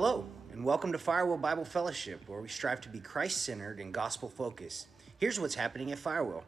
Hello, and welcome to Firewheel Bible Fellowship, where we strive to be Christ centered and gospel focused. Here's what's happening at Firewheel.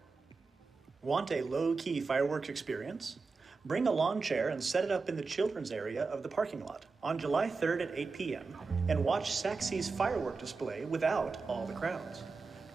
Want a low key fireworks experience? Bring a lawn chair and set it up in the children's area of the parking lot on July 3rd at 8 p.m. and watch Sachse's firework display without all the crowds.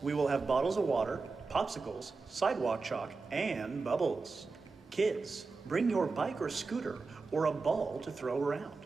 We will have bottles of water, popsicles, sidewalk chalk, and bubbles. Kids, bring your bike or scooter or a ball to throw around.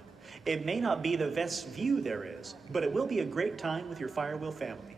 It may not be the best view there is, but it will be a great time with your Firewheel family.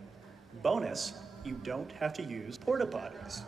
Bonus, you don't have to use porta potties.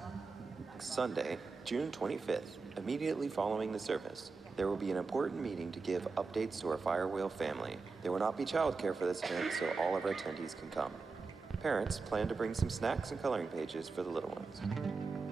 Sunday, June 25th, immediately following the service, there will be an important meeting to give updates to our Firewheel family. There will not be childcare for this event, so all of our attendees can come. Parents plan to bring some snacks and coloring pages for the little ones.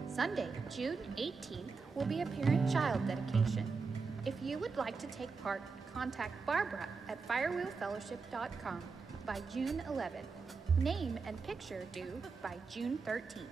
Sunday, June 18th, will be a parent child dedication. If you would like to take part, contact Barbara at firewheelfellowship.com by June 11th. Name and picture due by June 13th.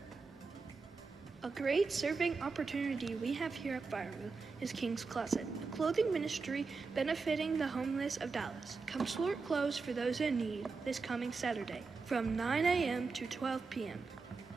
A great serving opportunity we have here at Firewheel is King's Closet, a clothing ministry benefiting the homeless of Dallas. Come sort clothes for those in need this coming Saturday from 9 a.m. to 12 p.m.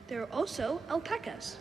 There are also alpacas.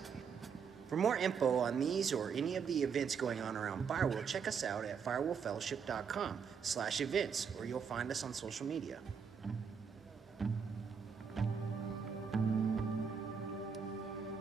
For more info on these or any of the events going on around Firewheel, check us out at firewheelfellowship.com slash events, or you'll find us on social media.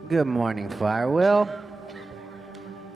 Good morning, Firewheel.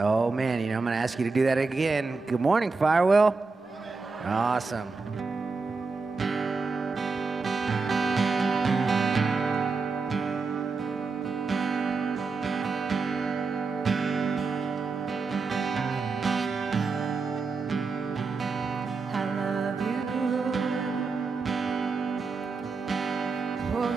Oh man, you know, I'm gonna ask you to do that again. Good morning, Firewheel. Awesome.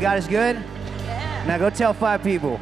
God is good? Now go tell five people.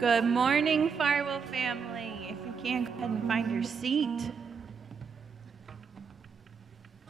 Good morning, Firewheel family. If you can, go ahead and find your seat.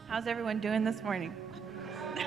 How's everyone doing this morning?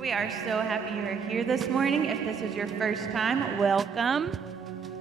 We are so happy you're here this morning. If this is your first time, welcome.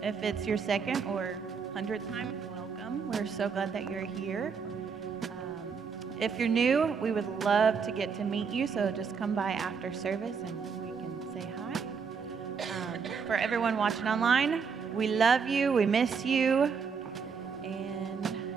If it's your second or hundredth time, welcome. We're so glad that you're here. If you're new, we would love to get to meet you, so just come by after service and we can say hi. Um, for everyone watching online, we love you, we miss you, and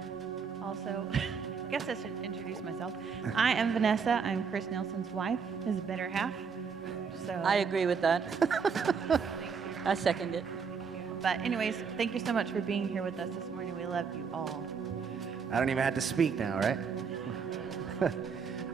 also, I guess I should introduce myself. I am Vanessa. I'm Chris Nelson's wife, his better half. So I agree with that. I second it. But anyways, thank you so much for being here with us this morning. We love you all. I don't even have to speak now, right? All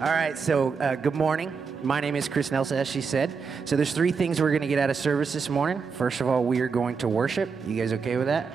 right, so uh, good morning. My name is Chris Nelson, as she said. So there's three things we're going to get out of service this morning. First of all, we are going to worship. You guys okay with that?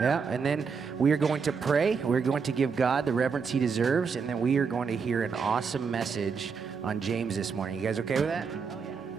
Yeah, and then we are going to pray. We're going to give God the reverence he deserves, and then we are going to hear an awesome message on James this morning. You guys okay with that?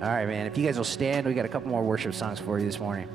All right, man. If you guys will stand, we got a couple more worship songs for you this morning.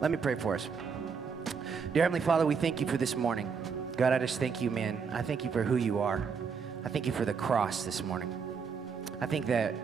Let me pray for us. Dear Heavenly Father, we thank you for this morning. God, I just thank you, man. I thank you for who you are. I thank you for the cross this morning. I think that,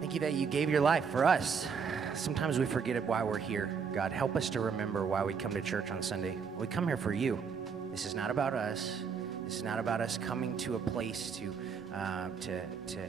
thank you that you gave your life for us. Sometimes we forget why we're here. God, help us to remember why we come to church on Sunday. We come here for you. This is not about us. This is not about us coming to a place to, uh, to, to,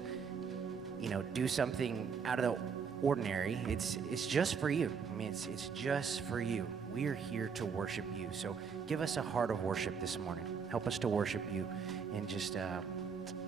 you know, do something out of the ordinary. It's it's just for you. I mean, it's it's just for you. We are here to worship you. So give us a heart of worship this morning. Help us to worship you in just uh,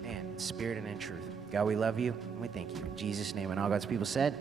man, spirit and in truth. God, we love you and we thank you in Jesus' name. And all God's people said.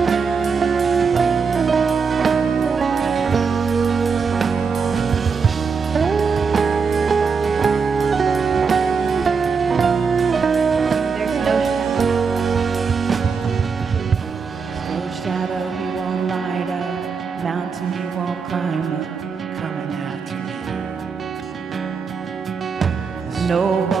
No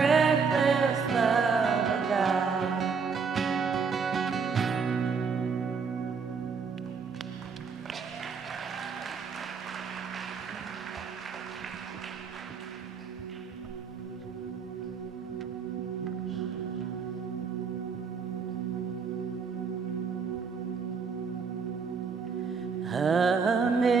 Amen.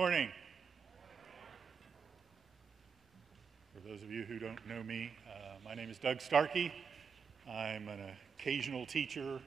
Morning. For those of you who don't know me, uh, my name is Doug Starkey. I'm an occasional teacher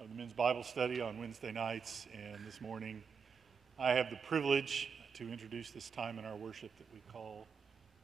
of the men's Bible study on Wednesday nights, and this morning I have the privilege to introduce this time in our worship that we call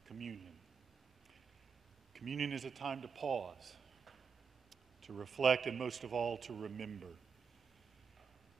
communion. Communion is a time to pause, to reflect, and most of all, to remember.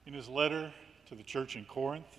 In his letter to the church in Corinth,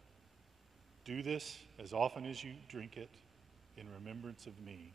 Do this as often as you drink it in remembrance of me.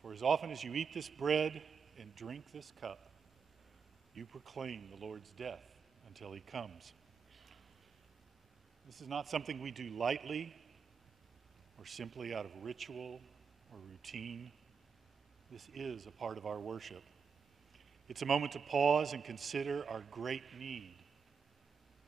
For as often as you eat this bread and drink this cup, you proclaim the Lord's death until he comes. This is not something we do lightly or simply out of ritual or routine. This is a part of our worship. It's a moment to pause and consider our great need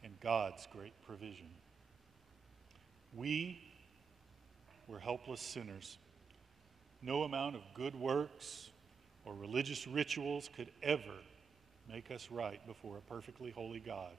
and God's great provision. We were helpless sinners. No amount of good works or religious rituals could ever make us right before a perfectly holy God.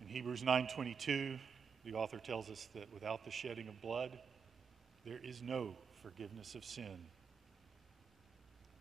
In Hebrews 9:22, the author tells us that without the shedding of blood, there is no forgiveness of sin.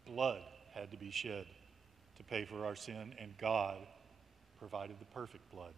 Blood had to be shed to pay for our sin, and God provided the perfect blood.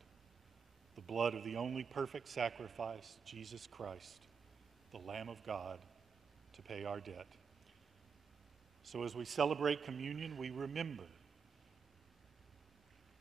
The blood of the only perfect sacrifice, Jesus Christ, the Lamb of God, to pay our debt. So as we celebrate communion, we remember.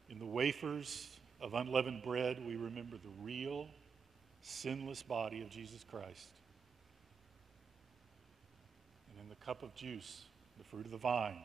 In the wafers of unleavened bread, we remember the real, sinless body of Jesus Christ. And in the cup of juice, the fruit of the vine,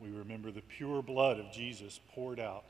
we remember the pure blood of Jesus poured out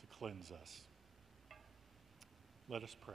to cleanse us. Let us pray.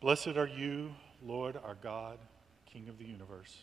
Blessed are you, Lord our God, King of the universe,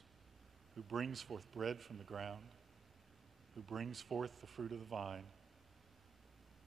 who brings forth bread from the ground, who brings forth the fruit of the vine.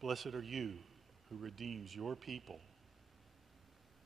Blessed are you who redeems your people.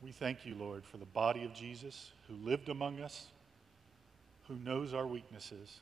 We thank you, Lord, for the body of Jesus who lived among us, who knows our weaknesses,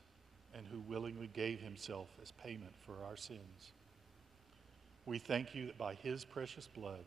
and who willingly gave himself as payment for our sins. We thank you that by his precious blood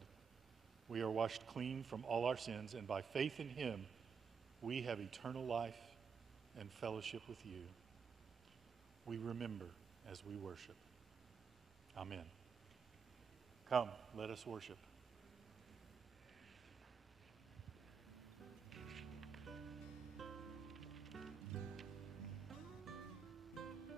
we are washed clean from all our sins, and by faith in him we have eternal life and fellowship with you. We remember as we worship. Amen. Come, let us worship.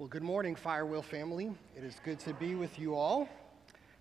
Well, good morning, Firewheel family. It is good to be with you all,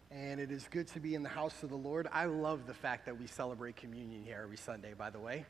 and it is good to be in the house of the Lord. I love the fact that we celebrate communion here every Sunday, by the way.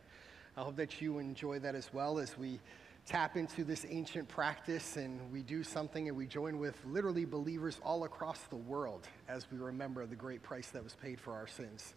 I hope that you enjoy that as well as we tap into this ancient practice and we do something and we join with literally believers all across the world as we remember the great price that was paid for our sins.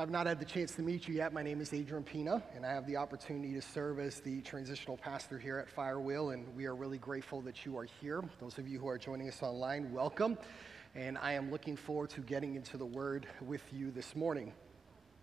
I've not had the chance to meet you yet, my name is Adrian Pina, and I have the opportunity to serve as the transitional pastor here at Firewheel, and we are really grateful that you are here. Those of you who are joining us online, welcome, and I am looking forward to getting into the Word with you this morning.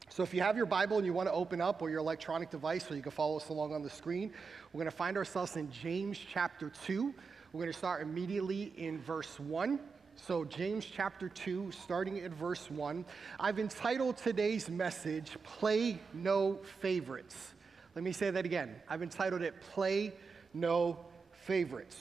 So, if you have your Bible and you want to open up or your electronic device so you can follow us along on the screen, we're going to find ourselves in James chapter 2. We're going to start immediately in verse 1. So, James chapter 2, starting at verse 1. I've entitled today's message, Play No Favorites. Let me say that again. I've entitled it, Play No Favorites.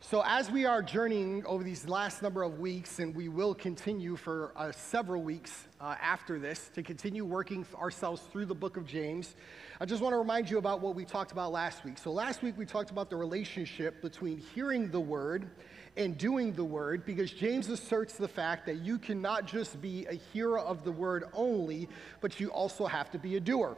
So, as we are journeying over these last number of weeks, and we will continue for uh, several weeks uh, after this to continue working ourselves through the book of James, I just want to remind you about what we talked about last week. So, last week we talked about the relationship between hearing the word and doing the word because James asserts the fact that you cannot just be a hearer of the word only, but you also have to be a doer.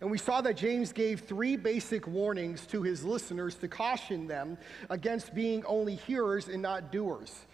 And we saw that James gave three basic warnings to his listeners to caution them against being only hearers and not doers.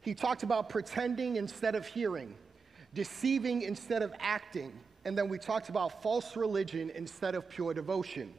He talked about pretending instead of hearing, deceiving instead of acting, and then we talked about false religion instead of pure devotion.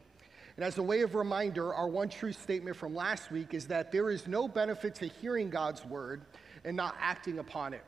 And as a way of reminder, our one true statement from last week is that there is no benefit to hearing God's word and not acting upon it.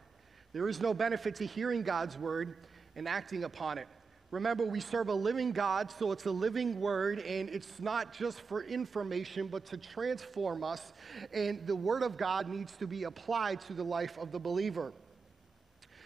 There is no benefit to hearing God's word and acting upon it. Remember, we serve a living God, so it's a living word, and it's not just for information, but to transform us. And the word of God needs to be applied to the life of the believer.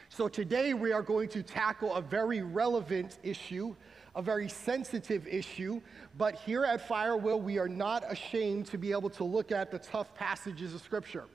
So today we are going to tackle a very relevant issue, a very sensitive issue, but here at Firewheel, we are not ashamed to be able to look at the tough passages of Scripture.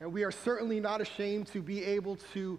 And we are certainly not ashamed to be able to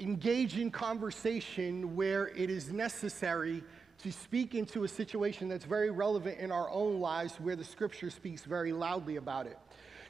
engage in conversation where it is necessary to speak into a situation that's very relevant in our own lives where the Scripture speaks very loudly about it.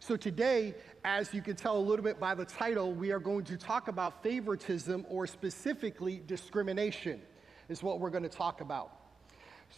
So, today, as you can tell a little bit by the title, we are going to talk about favoritism or specifically discrimination, is what we're going to talk about.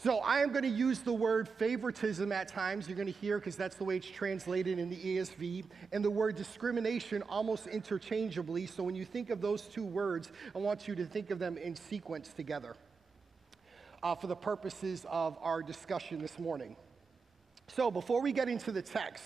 So I am going to use the word favoritism at times, you're going to hear, because that's the way it's translated in the ESV, and the word discrimination almost interchangeably. So when you think of those two words, I want you to think of them in sequence together uh, for the purposes of our discussion this morning. So before we get into the text,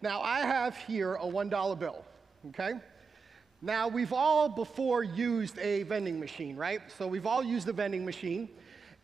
now I have here a $1 bill, okay? Now we've all before used a vending machine, right? So we've all used a vending machine,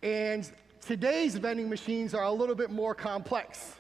and Today's vending machines are a little bit more complex.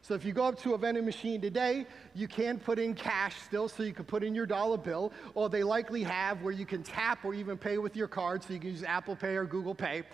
So if you go up to a vending machine today, you can put in cash still, so you can put in your dollar bill, or they likely have where you can tap or even pay with your card, so you can use Apple Pay or Google Pay.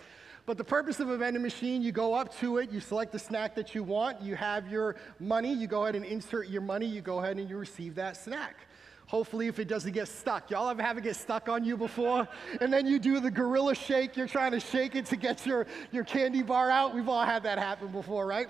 But the purpose of a vending machine, you go up to it, you select the snack that you want, you have your money, you go ahead and insert your money, you go ahead and you receive that snack. Hopefully, if it doesn't get stuck. Y'all ever have it get stuck on you before? And then you do the gorilla shake. You're trying to shake it to get your, your candy bar out. We've all had that happen before, right?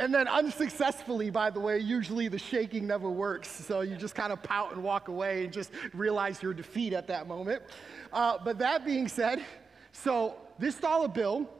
And then unsuccessfully, by the way, usually the shaking never works. So you just kind of pout and walk away and just realize your defeat at that moment. Uh, but that being said, so this dollar bill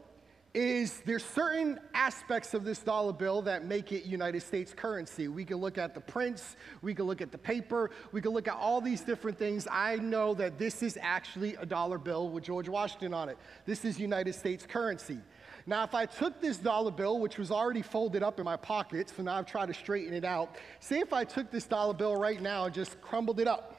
is there's certain aspects of this dollar bill that make it United States currency. We can look at the prints, we can look at the paper, we can look at all these different things. I know that this is actually a dollar bill with George Washington on it. This is United States currency. Now, if I took this dollar bill, which was already folded up in my pocket, so now I've tried to straighten it out. Say if I took this dollar bill right now and just crumbled it up,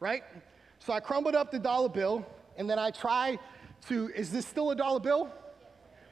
right? So I crumbled up the dollar bill, and then I try to, is this still a dollar bill?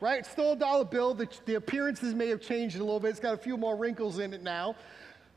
Right? It's still a dollar bill. The, the appearances may have changed a little bit. It's got a few more wrinkles in it now,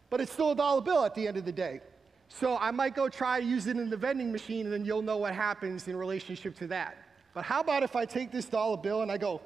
but it's still a dollar bill at the end of the day. So I might go try to use it in the vending machine, and then you'll know what happens in relationship to that. But how about if I take this dollar bill and I go,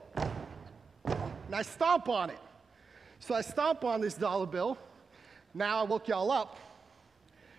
and I stomp on it? So I stomp on this dollar bill. Now I woke y'all up.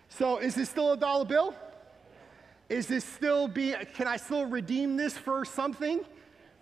So is this still a dollar bill? Is this still be, can I still redeem this for something?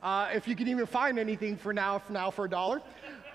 Uh, if you can even find anything for now, for now for a dollar.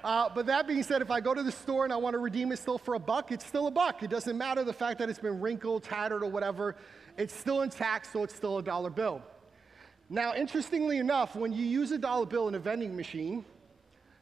Uh, but that being said, if I go to the store and I want to redeem it still for a buck, it's still a buck. It doesn't matter the fact that it's been wrinkled, tattered, or whatever. It's still intact, so it's still a dollar bill. Now, interestingly enough, when you use a dollar bill in a vending machine,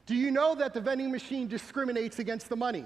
do you know that the vending machine discriminates against the money?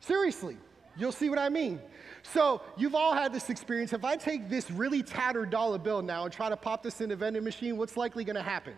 Seriously, you'll see what I mean. So, you've all had this experience. If I take this really tattered dollar bill now and try to pop this in the vending machine, what's likely going to happen?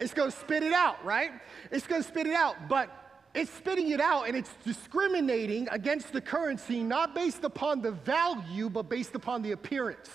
It's going to spit it out, right? It's going to spit it out, but it's spitting it out and it's discriminating against the currency not based upon the value, but based upon the appearance.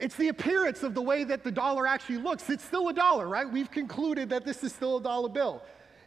It's the appearance of the way that the dollar actually looks. It's still a dollar, right? We've concluded that this is still a dollar bill.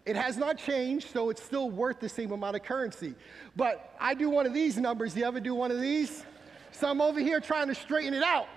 It has not changed, so it's still worth the same amount of currency. But I do one of these numbers. You ever do one of these? So I'm over here trying to straighten it out.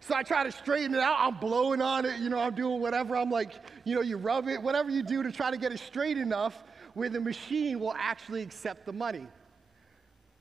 So I try to straighten it out. I'm blowing on it, you know, I'm doing whatever. I'm like, you know, you rub it, whatever you do to try to get it straight enough where the machine will actually accept the money.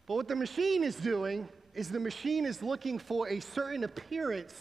But what the machine is doing is the machine is looking for a certain appearance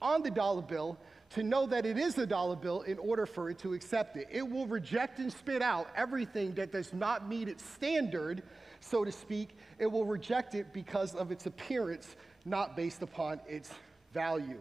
on the dollar bill to know that it is a dollar bill in order for it to accept it. It will reject and spit out everything that does not meet its standard, so to speak. It will reject it because of its appearance, not based upon its value.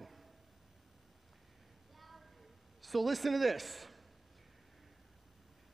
So listen to this.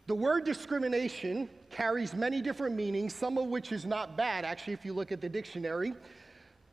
The word discrimination carries many different meanings, some of which is not bad, actually, if you look at the dictionary.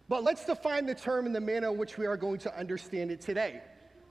But let's define the term in the manner in which we are going to understand it today.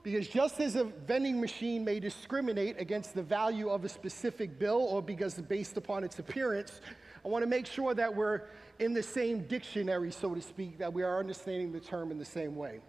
Because just as a vending machine may discriminate against the value of a specific bill or because based upon its appearance, I want to make sure that we're in the same dictionary, so to speak, that we are understanding the term in the same way.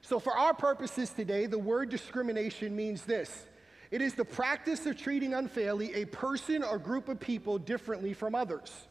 So, for our purposes today, the word discrimination means this it is the practice of treating unfairly a person or group of people differently from others.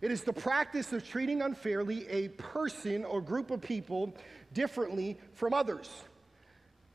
It is the practice of treating unfairly a person or group of people differently from others.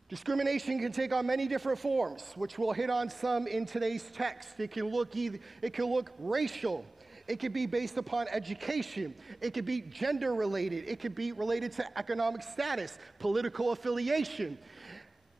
Discrimination can take on many different forms, which we'll hit on some in today's text. It can look either, it can look racial, it could be based upon education. It could be gender related. It could be related to economic status, political affiliation.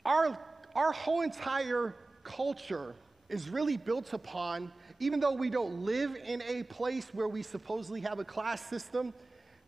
Our, our whole entire culture is really built upon, even though we don't live in a place where we supposedly have a class system,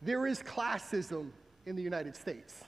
there is classism in the United States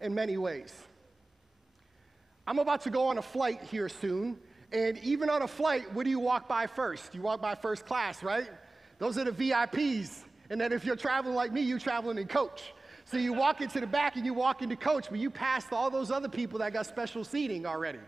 in many ways. I'm about to go on a flight here soon, and even on a flight, what do you walk by first? You walk by first class, right? Those are the VIPs. And then if you're traveling like me, you're traveling in coach. So you walk into the back and you walk into coach, but you passed all those other people that got special seating already.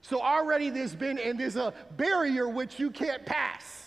So already there's been, and there's a barrier which you can't pass.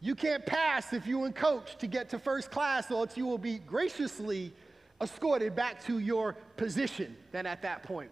You can't pass if you in coach to get to first class, or else you will be graciously escorted back to your position then at that point.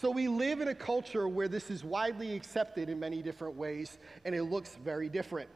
So we live in a culture where this is widely accepted in many different ways, and it looks very different.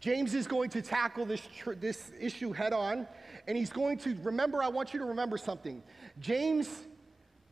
James is going to tackle this, tr- this issue head on, and he's going to remember, I want you to remember something. James,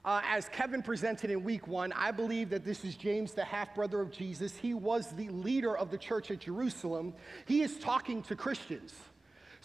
uh, as Kevin presented in week one, I believe that this is James, the half brother of Jesus. He was the leader of the church at Jerusalem. He is talking to Christians.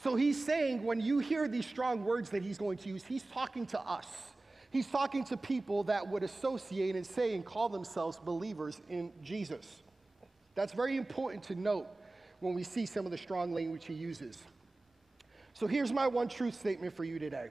So he's saying, when you hear these strong words that he's going to use, he's talking to us. He's talking to people that would associate and say and call themselves believers in Jesus. That's very important to note when we see some of the strong language he uses. So here's my one truth statement for you today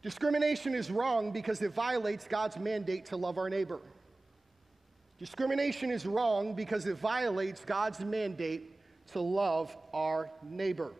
discrimination is wrong because it violates God's mandate to love our neighbor. Discrimination is wrong because it violates God's mandate to love our neighbor.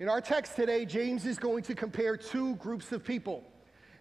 In our text today, James is going to compare two groups of people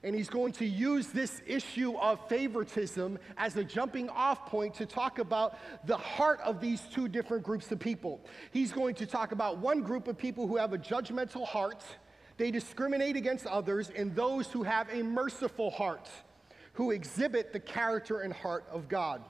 and he's going to use this issue of favoritism as a jumping off point to talk about the heart of these two different groups of people. He's going to talk about one group of people who have a judgmental heart, they discriminate against others, and those who have a merciful heart, who exhibit the character and heart of God.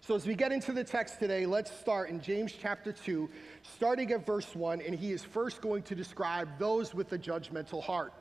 So, as we get into the text today, let's start in James chapter 2, starting at verse 1, and he is first going to describe those with a judgmental heart.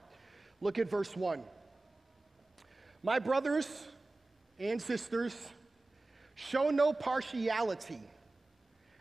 Look at verse 1. My brothers and sisters, show no partiality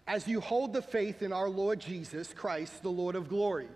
as you hold the faith in our Lord Jesus Christ, the Lord of glory.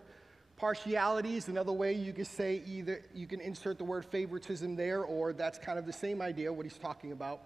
Partiality is another way you could say either, you can insert the word favoritism there, or that's kind of the same idea, what he's talking about.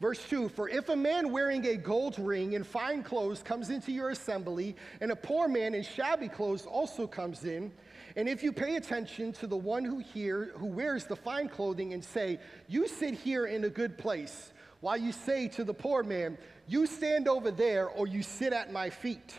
Verse 2 For if a man wearing a gold ring and fine clothes comes into your assembly, and a poor man in shabby clothes also comes in, and if you pay attention to the one who here who wears the fine clothing and say, "You sit here in a good place," while you say to the poor man, "You stand over there or you sit at my feet."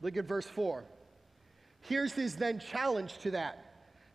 Look at verse 4. Here's his then challenge to that.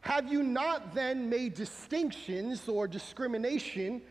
Have you not then made distinctions or discrimination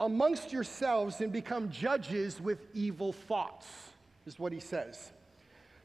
amongst yourselves and become judges with evil thoughts? Is what he says.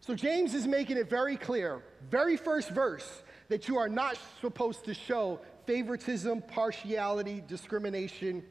So James is making it very clear, very first verse, that you are not supposed to show favoritism, partiality, discrimination,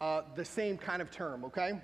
uh, the same kind of term, okay?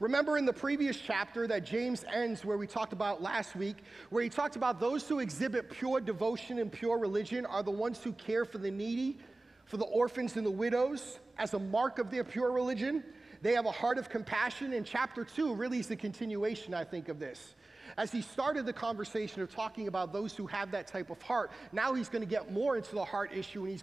Remember in the previous chapter that James ends where we talked about last week, where he talked about those who exhibit pure devotion and pure religion are the ones who care for the needy, for the orphans and the widows as a mark of their pure religion. They have a heart of compassion, and chapter two really is the continuation, I think, of this. As he started the conversation of talking about those who have that type of heart, now he's going to get more into the heart issue and he's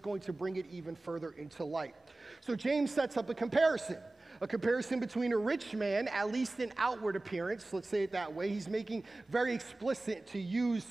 going to bring it even further into light. So James sets up a comparison a comparison between a rich man, at least in outward appearance, let's say it that way. He's making very explicit to use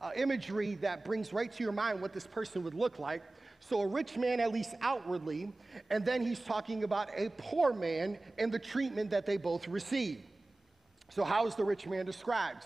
uh, imagery that brings right to your mind what this person would look like. So, a rich man, at least outwardly, and then he's talking about a poor man and the treatment that they both receive. So, how is the rich man described?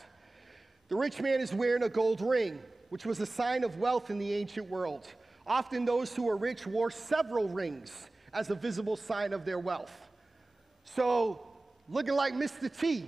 The rich man is wearing a gold ring, which was a sign of wealth in the ancient world. Often, those who were rich wore several rings as a visible sign of their wealth. So, looking like Mr. T,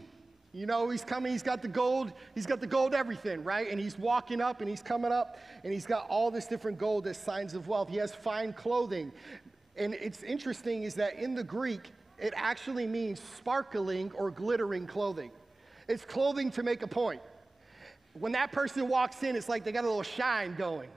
you know, he's coming, he's got the gold, he's got the gold everything, right? And he's walking up and he's coming up and he's got all this different gold as signs of wealth. He has fine clothing. And it's interesting is that in the Greek, it actually means sparkling or glittering clothing. It's clothing to make a point. When that person walks in, it's like they got a little shine going.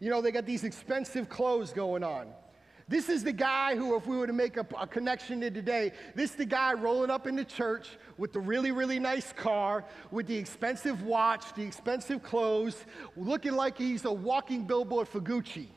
You know, they got these expensive clothes going on. This is the guy who, if we were to make a, a, connection to today, this is the guy rolling up into church with the really, really nice car, with the expensive watch, the expensive clothes, looking like he's a walking billboard for Gucci.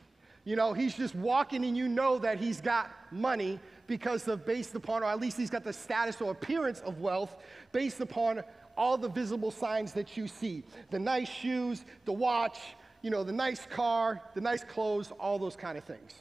You know, he's just walking and you know that he's got money because of based upon, or at least he's got the status or appearance of wealth based upon all the visible signs that you see the nice shoes, the watch, you know, the nice car, the nice clothes, all those kind of things.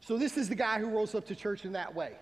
So, this is the guy who rolls up to church in that way.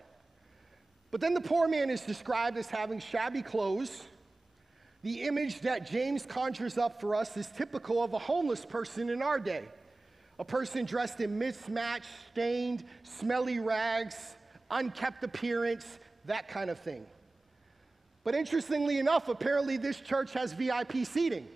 But then the poor man is described as having shabby clothes. The image that James conjures up for us is typical of a homeless person in our day a person dressed in mismatched, stained, smelly rags, unkept appearance, that kind of thing. But interestingly enough, apparently this church has VIP seating.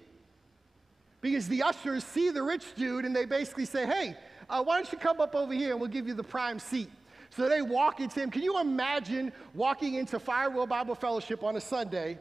Because the ushers see the rich dude and they basically say, hey, uh, why don't you come up over here and we'll give you the prime seat. So they walk into him. Can you imagine walking into Firewheel Bible Fellowship on a Sunday?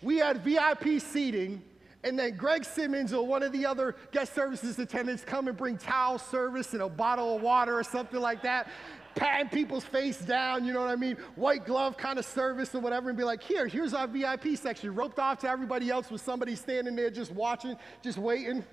We had VIP seating, and then Greg Simmons or one of the other guest services attendants come and bring towel service and a bottle of water or something like that, patting people's face down, you know what I mean? White glove kind of service or whatever, and be like, here, here's our VIP section, roped off to everybody else with somebody standing there just watching, just waiting.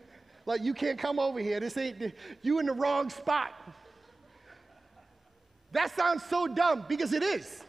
Like, you can't come over here. This ain't, you in the wrong spot. That sounds so dumb because it is.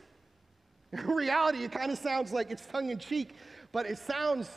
In reality, it kind of sounds like it's tongue in cheek, but it sounds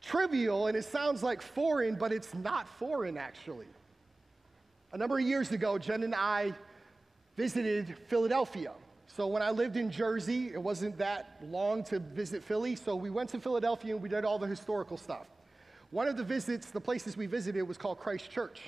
trivial and it sounds like foreign, but it's not foreign actually. A number of years ago, Jen and I visited Philadelphia. So when I lived in Jersey, it wasn't that long to visit Philly, so we went to Philadelphia and we did all the historical stuff. One of the visits, the places we visited, was called Christ Church.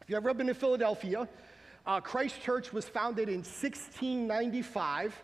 If you've ever been to Philadelphia, uh, Christ Church was founded in 1695.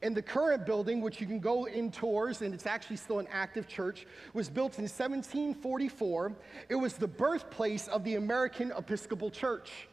And the current building, which you can go in tours, and it's actually still an active church, was built in 1744. It was the birthplace of the American Episcopal Church.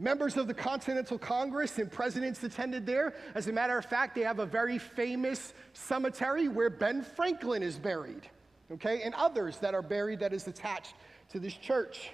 Members of the Continental Congress and presidents attended there. As a matter of fact, they have a very famous cemetery where Ben Franklin is buried okay, and others that are buried that is attached to this church.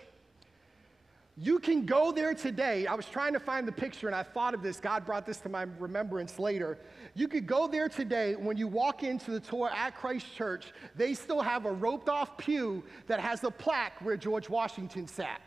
You can go there today. I was trying to find the picture and I thought of this. God brought this to my remembrance later. You could go there today. When you walk into the tour at Christ Church, they still have a roped off pew that has a plaque where George Washington sat.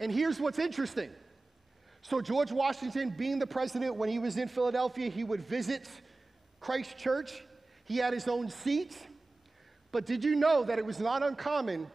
And here's what's interesting. So, George Washington, being the president, when he was in Philadelphia, he would visit Christ Church. He had his own seat. But did you know that it was not uncommon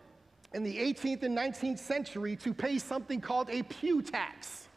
in the 18th and 19th century to pay something called a pew tax.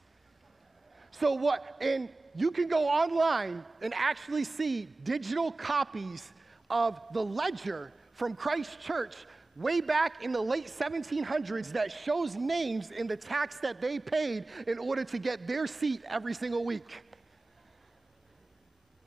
So what, and you can go online and actually see digital copies of the ledger from Christ Church way back in the late 1700s that shows names in the tax that they paid in order to get their seat every single week.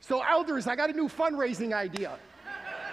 So, elders, I got a new fundraising idea,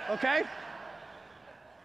okay?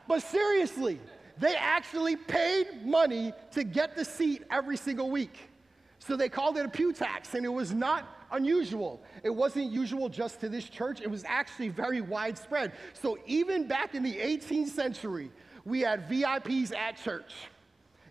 But seriously, they actually paid money to get the seat every single week. So they called it a pew tax, and it was not unusual. It wasn't usual just to this church, it was actually very widespread. So even back in the 18th century, we had VIPs at church.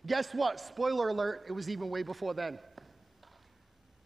Guess what? Spoiler alert, it was even way before then.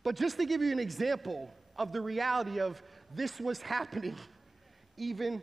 But just to give you an example of the reality of this was happening even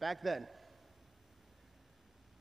back then.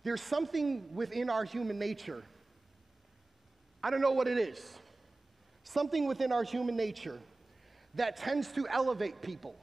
There's something within our human nature. I don't know what it is. Something within our human nature that tends to elevate people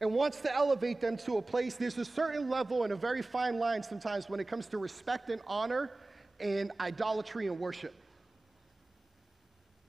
and wants to elevate them to a place. There's a certain level and a very fine line sometimes when it comes to respect and honor and idolatry and worship.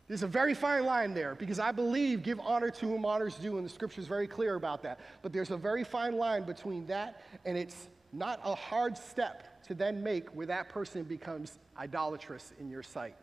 There's a very fine line there because I believe give honor to whom honors due, and the scripture is very clear about that. But there's a very fine line between that and it's not a hard step to then make where that person becomes idolatrous in your sight.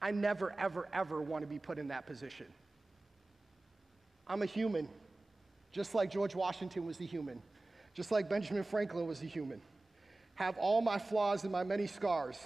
I never, ever, ever want to be put in that position. I'm a human, just like George Washington was a human, just like Benjamin Franklin was a human. Have all my flaws and my many scars.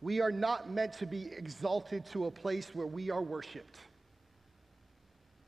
We are not meant to be exalted to a place where we are worshiped.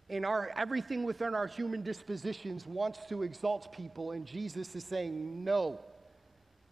In our everything within our human dispositions wants to exalt people, and Jesus is saying, No.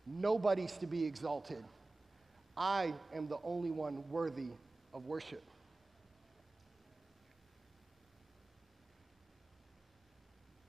Nobody's to be exalted. I am the only one worthy of worship.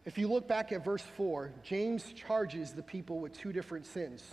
If you look back at verse 4, James charges the people with two different sins.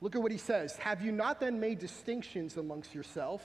Look at what he says Have you not then made distinctions amongst yourself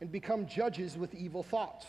and become judges with evil thoughts?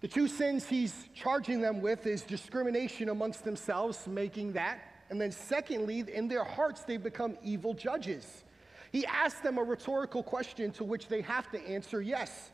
The two sins he's charging them with is discrimination amongst themselves, making that and then, secondly, in their hearts, they've become evil judges. He asks them a rhetorical question to which they have to answer yes.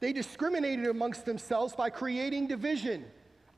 They discriminated amongst themselves by creating division,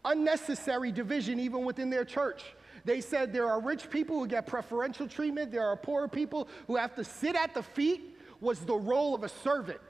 unnecessary division, even within their church. They said there are rich people who get preferential treatment, there are poor people who have to sit at the feet, was the role of a servant.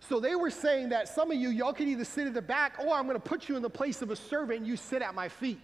So they were saying that some of you, y'all can either sit at the back, or I'm gonna put you in the place of a servant and you sit at my feet.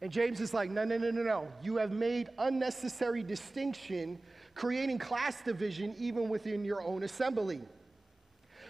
And James is like, no, no, no, no, no. You have made unnecessary distinction, creating class division even within your own assembly.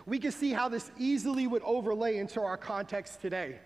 We can see how this easily would overlay into our context today.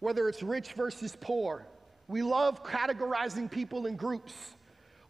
Whether it's rich versus poor, we love categorizing people in groups.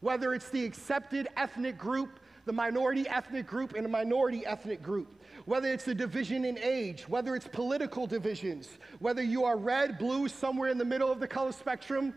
Whether it's the accepted ethnic group, the minority ethnic group, and a minority ethnic group whether it's a division in age, whether it's political divisions, whether you are red, blue, somewhere in the middle of the color spectrum,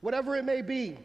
whatever it may be.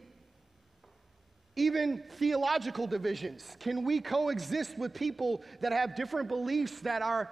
Even theological divisions. Can we coexist with people that have different beliefs that are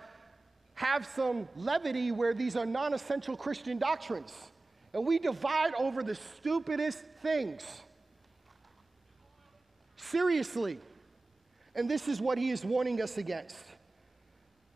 have some levity where these are non-essential Christian doctrines? And we divide over the stupidest things. Seriously. And this is what he is warning us against.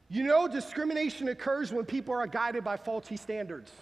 You know, discrimination occurs when people are guided by faulty standards.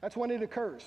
That's when it occurs.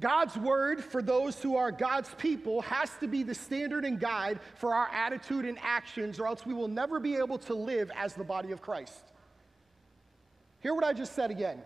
God's word for those who are God's people has to be the standard and guide for our attitude and actions, or else we will never be able to live as the body of Christ. Hear what I just said again.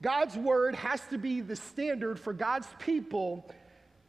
God's word has to be the standard for God's people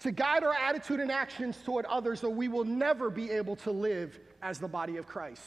to guide our attitude and actions toward others, or we will never be able to live as the body of Christ.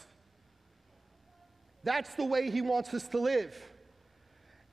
That's the way He wants us to live.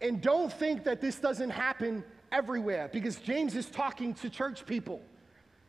And don't think that this doesn't happen everywhere because James is talking to church people.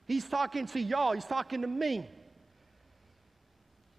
He's talking to y'all, he's talking to me.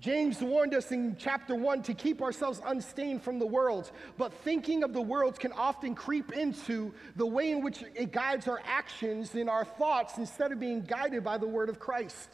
James warned us in chapter 1 to keep ourselves unstained from the world, but thinking of the world can often creep into the way in which it guides our actions and our thoughts instead of being guided by the word of Christ.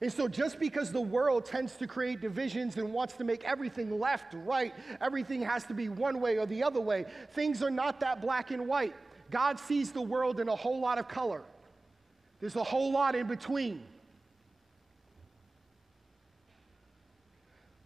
And so, just because the world tends to create divisions and wants to make everything left, right, everything has to be one way or the other way, things are not that black and white. God sees the world in a whole lot of color, there's a whole lot in between.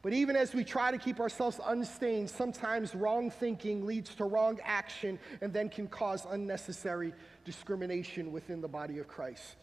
But even as we try to keep ourselves unstained, sometimes wrong thinking leads to wrong action and then can cause unnecessary discrimination within the body of Christ.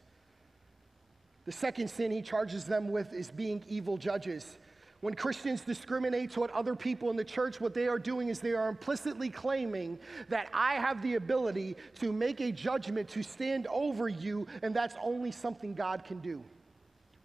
The second sin he charges them with is being evil judges. When Christians discriminate toward other people in the church, what they are doing is they are implicitly claiming that I have the ability to make a judgment to stand over you, and that's only something God can do.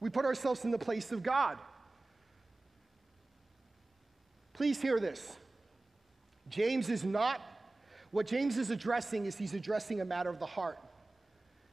We put ourselves in the place of God. Please hear this. James is not, what James is addressing is he's addressing a matter of the heart.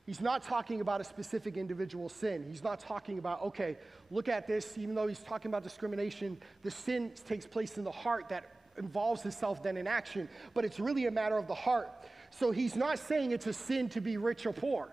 He's not talking about a specific individual sin. He's not talking about, okay, look at this, even though he's talking about discrimination, the sin takes place in the heart that involves itself then in action, but it's really a matter of the heart. So he's not saying it's a sin to be rich or poor.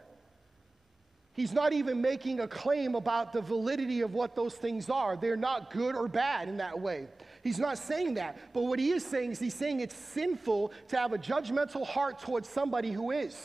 He's not even making a claim about the validity of what those things are. They're not good or bad in that way. He's not saying that. But what he is saying is he's saying it's sinful to have a judgmental heart towards somebody who is.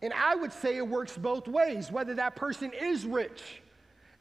And I would say it works both ways, whether that person is rich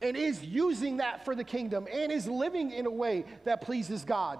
and is using that for the kingdom and is living in a way that pleases God.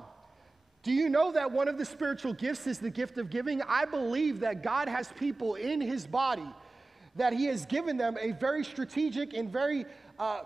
Do you know that one of the spiritual gifts is the gift of giving? I believe that God has people in his body that he has given them a very strategic and very uh,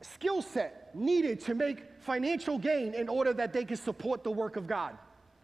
skill set needed to make financial gain in order that they can support the work of God.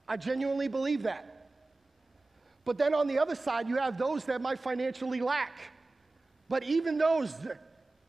I genuinely believe that. But then on the other side, you have those that might financially lack. But even those,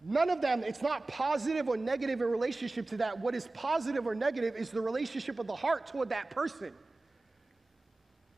none of them, it's not positive or negative in relationship to that. What is positive or negative is the relationship of the heart toward that person.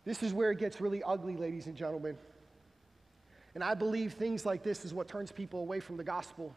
This is where it gets really ugly, ladies and gentlemen. And I believe things like this is what turns people away from the gospel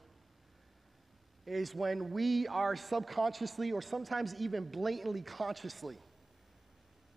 is when we are subconsciously or sometimes even blatantly consciously,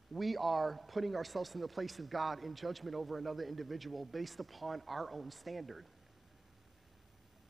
we are putting ourselves in the place of God in judgment over another individual based upon our own standard.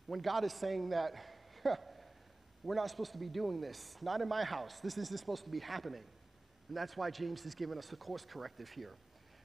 When God is saying that, we're not supposed to be doing this, not in my house, this isn't supposed to be happening. And that's why James has given us a course corrective here.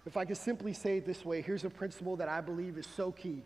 If I could simply say it this way, here's a principle that I believe is so key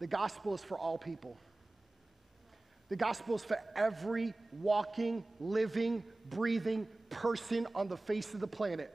the gospel is for all people. The gospel is for every walking, living, breathing person on the face of the planet.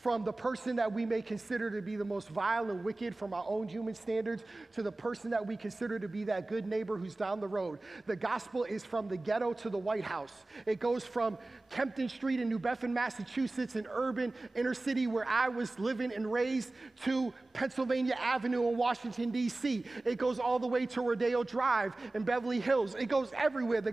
From the person that we may consider to be the most vile and wicked from our own human standards to the person that we consider to be that good neighbor who's down the road. The gospel is from the ghetto to the White House. It goes from Kempton Street in New Bedford, Massachusetts, an urban inner city where I was living and raised, to Pennsylvania Avenue in Washington, D.C. It goes all the way to Rodeo Drive in Beverly Hills. It goes everywhere. The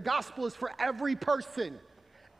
gospel is for every person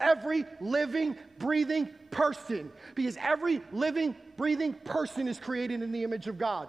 every living, breathing person. Because every living, breathing person is created in the image of God.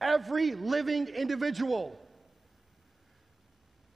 Every living individual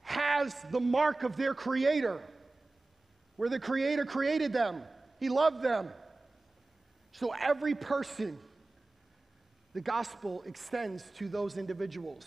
has the mark of their creator, where the creator created them, he loved them. So every person, the gospel extends to those individuals.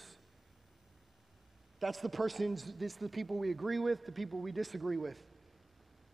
That's the persons, this the people we agree with, the people we disagree with.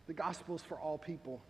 The gospel is for all people.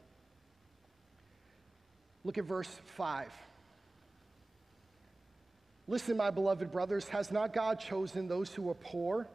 Look at verse 5. Listen, my beloved brothers, has not God chosen those who are poor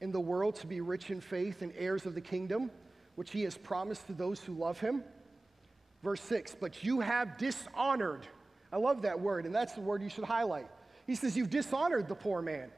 in the world to be rich in faith and heirs of the kingdom, which he has promised to those who love him? Verse 6, but you have dishonored. I love that word, and that's the word you should highlight. He says, You've dishonored the poor man.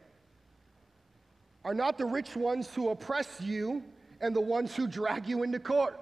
Are not the rich ones who oppress you and the ones who drag you into court.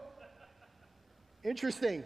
Interesting.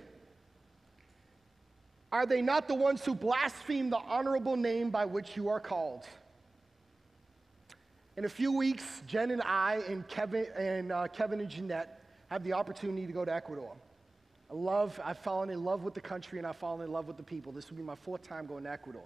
Are they not the ones who blaspheme the honorable name by which you are called? In a few weeks, Jen and I and Kevin and uh, Kevin and Jeanette have the opportunity to go to Ecuador. I love, I've fallen in love with the country and I've fallen in love with the people. This will be my fourth time going to Ecuador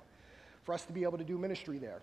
for us to be able to do ministry there.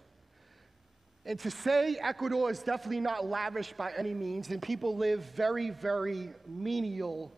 And to say Ecuador is definitely not lavish by any means, and people live very, very menial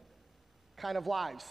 kind of lives.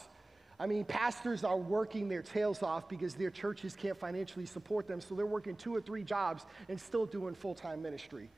I mean, pastors are working their tails off because their churches can't financially support them, so they're working two or three jobs and still doing full time ministry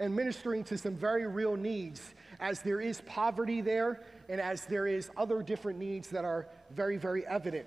and ministering to some very real needs as there is poverty there and as there is other different needs that are very, very evident.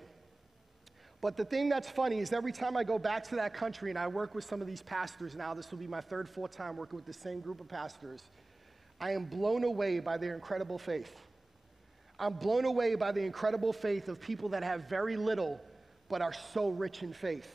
But the thing that's funny is every time I go back to that country and I work with some of these pastors now, this will be my third, fourth time working with the same group of pastors, I am blown away by their incredible faith. I'm blown away by the incredible faith of people that have very little but are so rich in faith.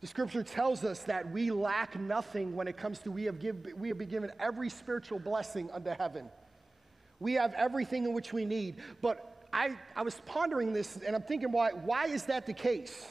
The scripture tells us that we lack nothing when it comes to we have, give, we have been given every spiritual blessing under heaven. We have everything in which we need. But I, I was pondering this and I'm thinking, why, why is that the case?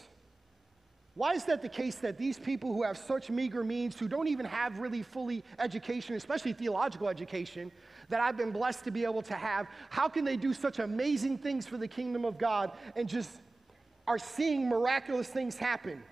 Why is that the case that these people who have such meager means, who don't even have really fully education, especially theological education, that I've been blessed to be able to have, how can they do such amazing things for the kingdom of God and just are seeing miraculous things happen?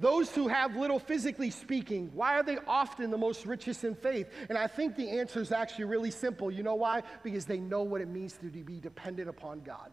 Those who have little physically speaking, why are they often the most richest in faith? And I think the answer is actually really simple. You know why? Because they know what it means to be dependent upon God.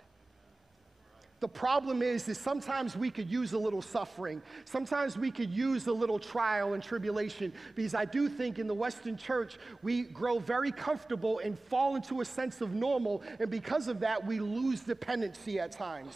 The problem is, is sometimes we could use a little suffering. Sometimes we could use a little trial and tribulation because I do think in the Western church, we grow very comfortable and fall into a sense of normal. And because of that, we lose dependency at times.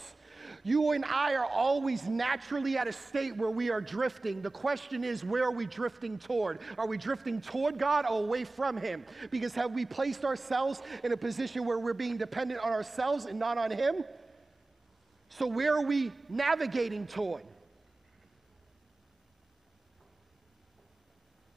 You and I are always naturally at a state where we are drifting. The question is, where are we drifting toward? Are we drifting toward God or away from Him? Because have we placed ourselves in a position where we're being dependent on ourselves and not on Him? So, where are we navigating toward?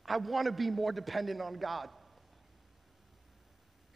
I want to be more dependent on God.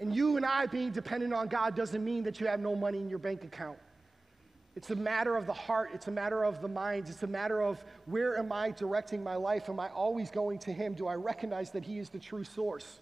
And you and I being dependent on God doesn't mean that you have no money in your bank account. It's a matter of the heart, it's a matter of the mind, it's a matter of where am I directing my life? Am I always going to Him? Do I recognize that He is the true source?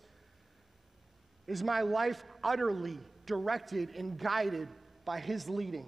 Is my life utterly directed and guided by His leading?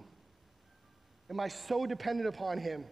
Am I so dependent upon Him,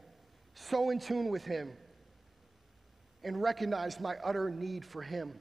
so in tune with Him, and recognize my utter need for Him?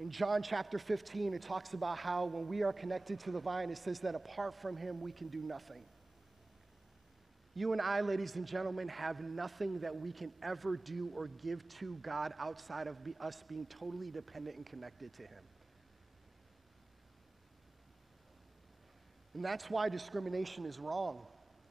In John chapter 15, it talks about how when we are connected to the vine, it says that apart from him, we can do nothing. You and I, ladies and gentlemen, have nothing that we can ever do or give to God outside of be, us being totally dependent and connected to him. And that's why discrimination is wrong.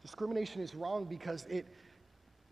Discrimination is wrong because it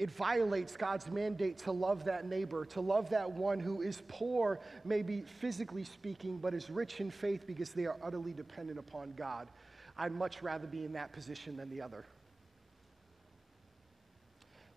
it violates God's mandate to love that neighbor, to love that one who is poor, maybe physically speaking, but is rich in faith because they are utterly dependent upon God. I'd much rather be in that position than the other.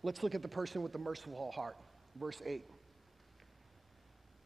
Let's look at the person with the merciful heart. Verse 8.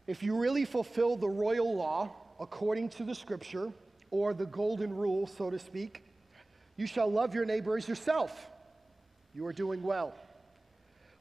If you really fulfill the royal law according to the scripture, or the golden rule, so to speak, you shall love your neighbor as yourself. You are doing well.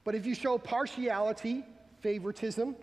But if you show partiality, favoritism,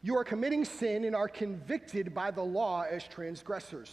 you are committing sin and are convicted by the law as transgressors.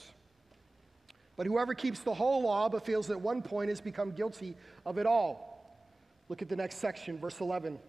But whoever keeps the whole law but fails at one point has become guilty of it all. Look at the next section, verse 11.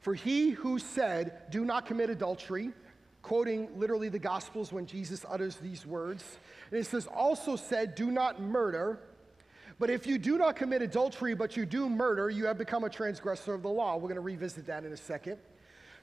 For he who said, Do not commit adultery, quoting literally the Gospels when Jesus utters these words, and it says, also said, Do not murder. But if you do not commit adultery, but you do murder, you have become a transgressor of the law. We're going to revisit that in a second.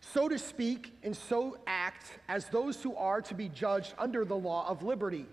So to speak and so act as those who are to be judged under the law of liberty,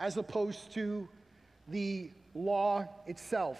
as opposed to the law itself.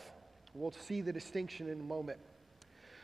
We'll see the distinction in a moment.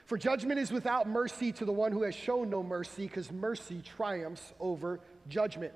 For judgment is without mercy to the one who has shown no mercy, because mercy triumphs over judgment.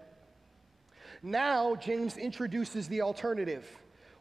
Now, James introduces the alternative.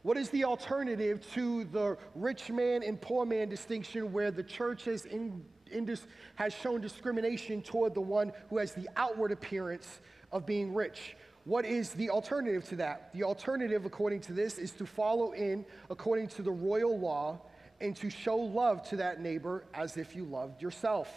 What is the alternative to the rich man and poor man distinction where the church has, in, in dis, has shown discrimination toward the one who has the outward appearance of being rich? What is the alternative to that? The alternative, according to this, is to follow in according to the royal law and to show love to that neighbor as if you loved yourself.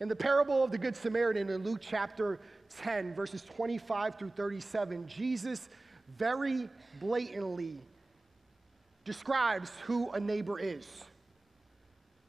In the parable of the Good Samaritan in Luke chapter 10, verses 25 through 37, Jesus very blatantly describes who a neighbor is.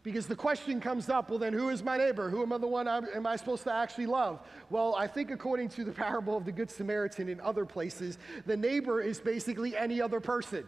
Because the question comes up, well, then who is my neighbor? Who am I the one I'm, am I supposed to actually love? Well, I think according to the parable of the Good Samaritan in other places, the neighbor is basically any other person.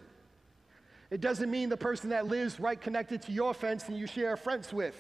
It doesn't mean the person that lives right connected to your fence and you share a fence with.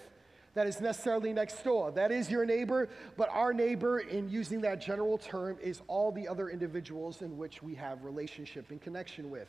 That is necessarily next door. That is your neighbor, but our neighbor, in using that general term, is all the other individuals in which we have relationship and connection with.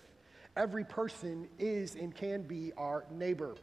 Every person is and can be our neighbor.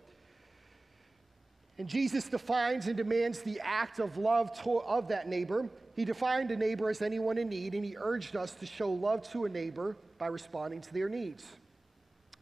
And Jesus defines and demands the act of love to, of that neighbor. He defined a neighbor as anyone in need, and he urged us to show love to a neighbor by responding to their needs.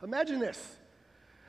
Imagine this.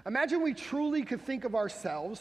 Imagine we truly could think of ourselves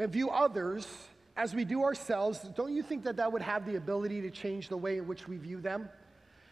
and view others as we do ourselves. Don't you think that that would have the ability to change the way in which we view them?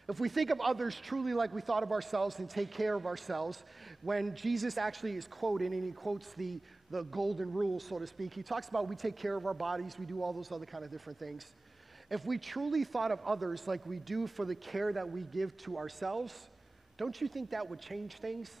If we think of others truly like we thought of ourselves and take care of ourselves, when Jesus actually is quoted and he quotes the, the golden rule, so to speak, he talks about we take care of our bodies, we do all those other kind of different things. If we truly thought of others like we do for the care that we give to ourselves, don't you think that would change things?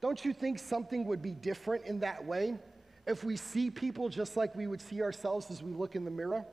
Don't you think something would be different in that way if we see people just like we would see ourselves as we look in the mirror?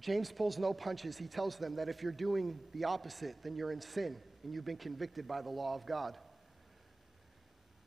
James pulls no punches. He tells them that if you're doing the opposite, then you're in sin and you've been convicted by the law of God.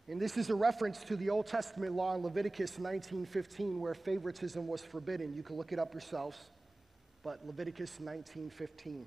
And this is a reference to the Old Testament law in Leviticus 19:15 where favoritism was forbidden. You can look it up yourselves. But Leviticus 19:15.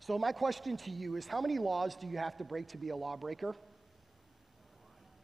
So my question to you is how many laws do you have to break to be a lawbreaker?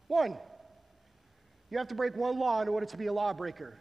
One. You have to break one law in order to be a lawbreaker.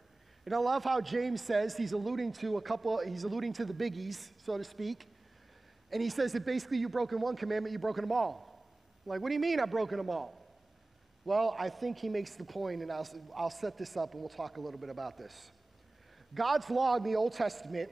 And I love how James says he's alluding to a couple, he's alluding to the biggies, so to speak. And he says that basically you've broken one commandment, you've broken them all. Like, what do you mean I've broken them all? Well, I think he makes the point, and I'll, I'll set this up and we'll talk a little bit about this. God's law in the Old Testament,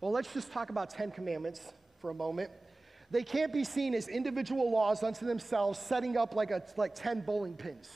well, let's just talk about 10 commandments for a moment. They can't be seen as individual laws unto themselves, setting up like, a, like 10 bowling pins.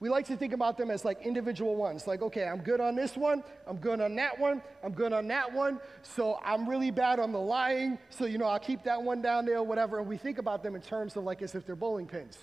We like to think about them as like individual ones. Like, okay, I'm good on this one, I'm good on that one, I'm good on that one. So I'm really bad on the lying. So, you know, I'll keep that one down there, whatever. And we think about them in terms of like as if they're bowling pins.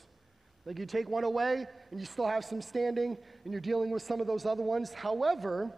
Like you take one away and you still have some standing and you're dealing with some of those other ones. However,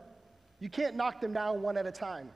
you can't knock them down one at a time.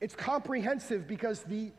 It's comprehensive because the,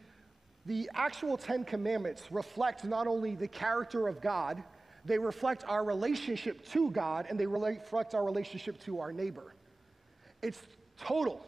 the actual Ten Commandments reflect not only the character of God, they reflect our relationship to God and they reflect our relationship to our neighbor. It's total,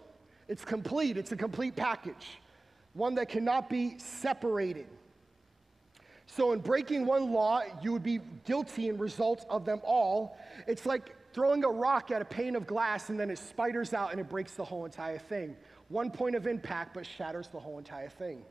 it's complete, it's a complete package, one that cannot be separated. So, in breaking one law, you would be guilty in result of them all. It's like throwing a rock at a pane of glass and then it spiders out and it breaks the whole entire thing. One point of impact, but shatters the whole entire thing.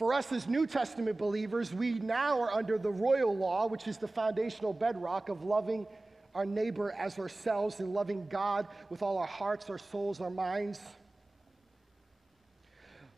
For us as New Testament believers, we now are under the royal law, which is the foundational bedrock of loving our neighbor as ourselves and loving God with all our hearts, our souls, our minds.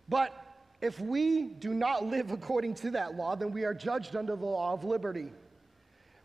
But if we do not live according to that law, then we are judged under the law of liberty.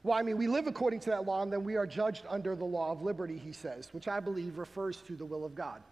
Well, I mean, we live according to that law, and then we are judged under the law of liberty, he says, which I believe refers to the will of God.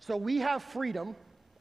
So we have freedom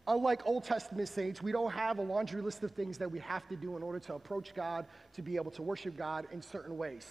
Unlike Old Testament saints, we don't have a laundry list of things that we have to do in order to approach God, to be able to worship God in certain ways.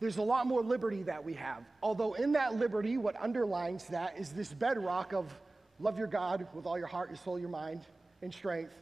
There's a lot more liberty that we have. Although, in that liberty, what underlines that is this bedrock of love your God with all your heart, your soul, your mind, and strength.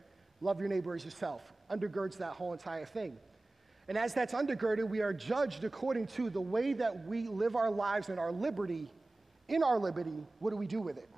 Love your neighbor as yourself. Undergirds that whole entire thing. And as that's undergirded, we are judged according to the way that we live our lives and our liberty. In our liberty, what do we do with it?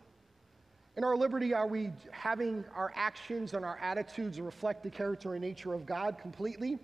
In our liberty, are we having our actions and our attitudes reflect the character and nature of God completely?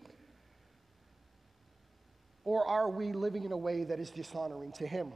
Or are we living in a way that is dishonoring to Him?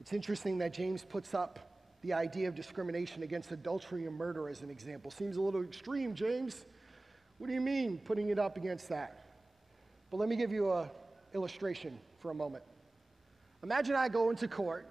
It's interesting that James puts up the idea of discrimination against adultery and murder as an example. Seems a little extreme, James. What do you mean putting it up against that? But let me give you an illustration for a moment. Imagine I go into court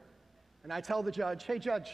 and I tell the judge, hey, judge,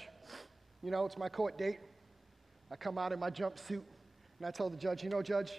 you know, it's my court date. I come out in my jumpsuit and I tell the judge, you know, judge,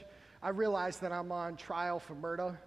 I realize that I'm on trial for murder,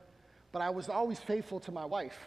but I was always faithful to my wife.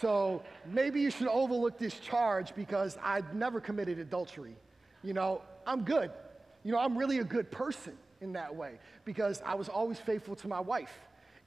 So maybe you should overlook this charge because I've never committed adultery. You know, I'm good. You know, I'm really a good person. in that way because I was always faithful to my wife.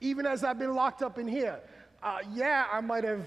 Even as I've been locked up in here, uh, yeah, I might have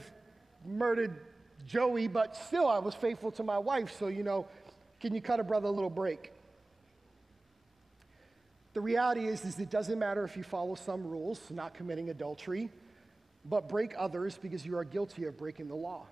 murdered Joey, but still I was faithful to my wife. So, you know, can you cut a brother a little break? The reality is, is it doesn't matter if you follow some rules, not committing adultery, but break others because you are guilty of breaking the law.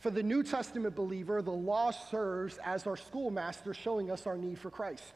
For the New Testament believer, the law serves as our schoolmaster, showing us our need for Christ.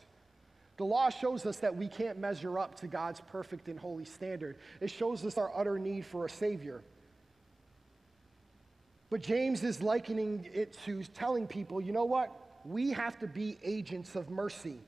The law shows us that we can't measure up to God's perfect and holy standard. It shows us our utter need for a Savior. But James is likening it to telling people, you know what? We have to be agents of mercy.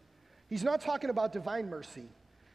He's not talking about divine mercy.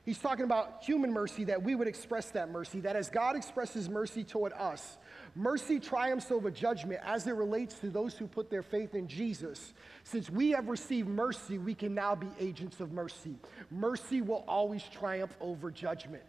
He's talking about human mercy that we would express that mercy, that as God expresses mercy toward us, mercy triumphs over judgment as it relates to those who put their faith in Jesus. Since we have received mercy, we can now be agents of mercy. Mercy will always triumph over judgment.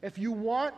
If you want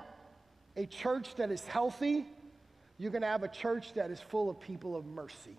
a church that is healthy, you're going to have a church that is full of people of mercy,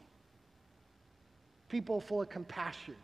people full of compassion.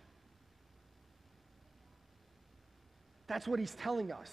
That's what he's telling us.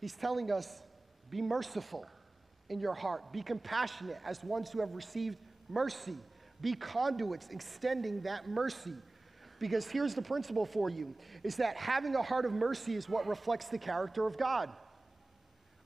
He's telling us be merciful in your heart, be compassionate as ones who have received mercy, be conduits extending that mercy. Because here's the principle for you is that having a heart of mercy is what reflects the character of God.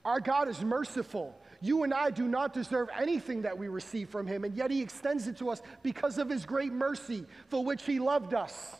Our God is merciful. You and I do not deserve anything that we receive from Him, and yet He extends it to us because of His great mercy for which He loved us.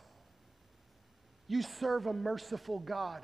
You serve a merciful God.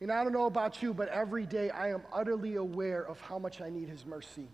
And I don't know about you, but every day I am utterly aware of how much I need His mercy.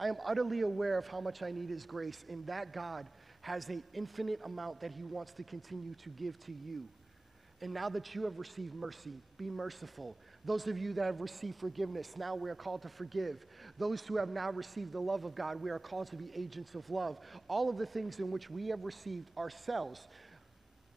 I am utterly aware of how much I need His grace, and that God has an infinite amount that He wants to continue to give to you. And now that you have received mercy, be merciful. Those of you that have received forgiveness, now we are called to forgive. Those who have now received the love of God, we are called to be agents of love. All of the things in which we have received ourselves,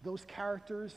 those characters,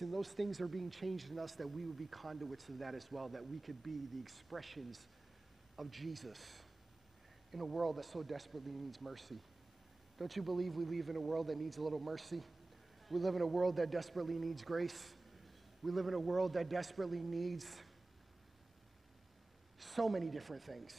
and those things are being changed in us that we would be conduits of that as well, that we could be the expressions of Jesus in a world that so desperately needs mercy. Don't you believe we live in a world that needs a little mercy? We live in a world that desperately needs grace. We live in a world that desperately needs so many different things.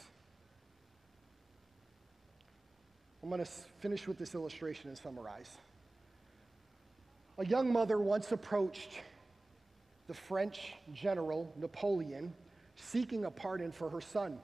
I'm going to finish with this illustration and summarize. A young mother once approached the French general Napoleon seeking a pardon for her son.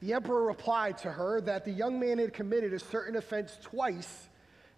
The emperor replied to her that the young man had committed a certain offense twice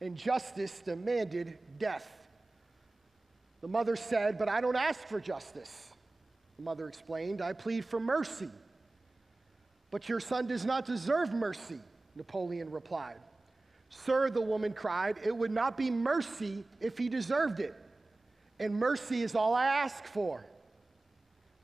and justice demanded death. The mother said, But I don't ask for justice. The mother explained, I plead for mercy. But your son does not deserve mercy, Napoleon replied. Sir, the woman cried, it would not be mercy if he deserved it. And mercy is all I ask for.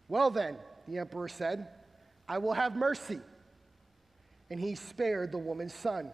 Well, then, the emperor said, I will have mercy. And he spared the woman's son.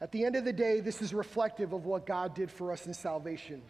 At the end of the day, this is reflective of what God did for us in salvation.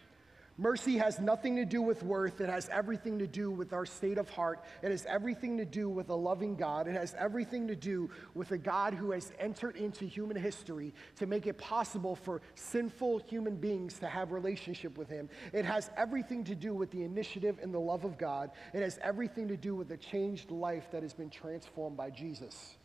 Mercy has nothing to do with worth. It has everything to do with our state of heart. It has everything to do with a loving God. It has everything to do with a God who has entered into human history to make it possible for sinful human beings to have relationship with him. It has everything to do with the initiative and the love of God. It has everything to do with a changed life that has been transformed by Jesus.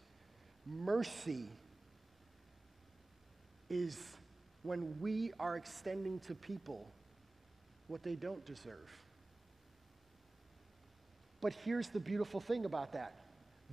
Mercy is when we are extending to people what they don't deserve. But here's the beautiful thing about that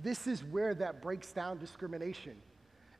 this is where that breaks down discrimination.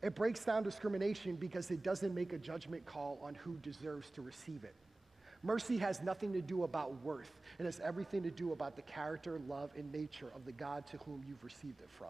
It breaks down discrimination because it doesn't make a judgment call on who deserves to receive it. Mercy has nothing to do about worth. It has everything to do about the character, love, and nature of the God to whom you've received it from.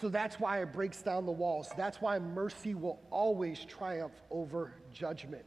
So that's why it breaks down the walls. That's why mercy will always triumph over judgment.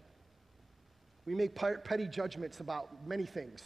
We make petty judgments about many things.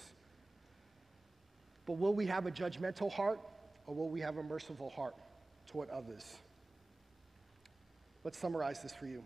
But will we have a judgmental heart or will we have a merciful heart toward others? Let's summarize this for you.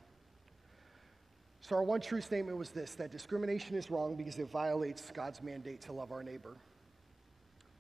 So, our one true statement was this that discrimination is wrong because it violates God's mandate to love our neighbor.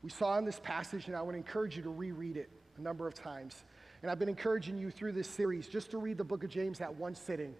We saw in this passage, and I would encourage you to reread it a number of times, And I've been encouraging you through this series just to read the book of James at one sitting.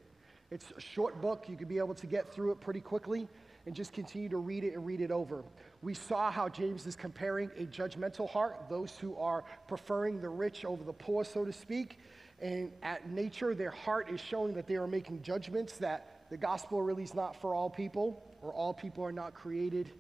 It's a short book, you could be able to get through it pretty quickly and just continue to read it and read it over. We saw how James is comparing a judgmental heart, those who are preferring the rich over the poor, so to speak. And at nature, their heart is showing that they are making judgments that the gospel really is not for all people, or all people are not created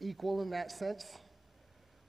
equal in that sense.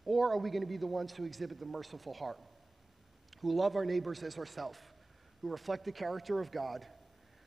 Or are we going to be the ones who exhibit the merciful heart, who love our neighbors as ourselves, who reflect the character of God,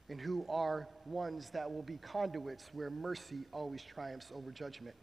and who are ones that will be conduits where mercy always triumphs over judgment?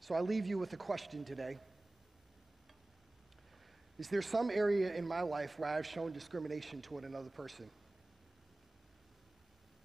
So I leave you with a question today. Is there some area in my life where I've shown discrimination toward another person?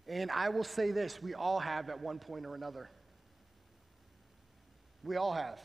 And I will say this we all have at one point or another. We all have.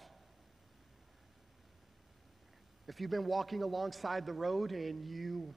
If you've been walking alongside the road and you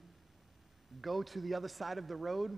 go to the other side of the road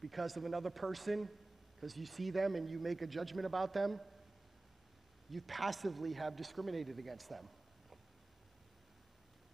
because of another person, because you see them and you make a judgment about them, you passively have discriminated against them.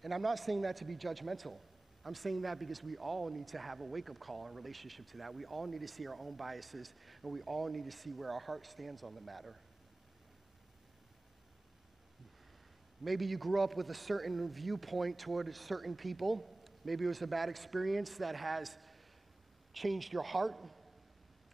And I'm not saying that to be judgmental. I'm saying that because we all need to have a wake up call in relationship to that. We all need to see our own biases, and we all need to see where our heart stands on the matter. Maybe you grew up with a certain viewpoint toward certain people. Maybe it was a bad experience that has changed your heart.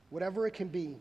Whatever it can be,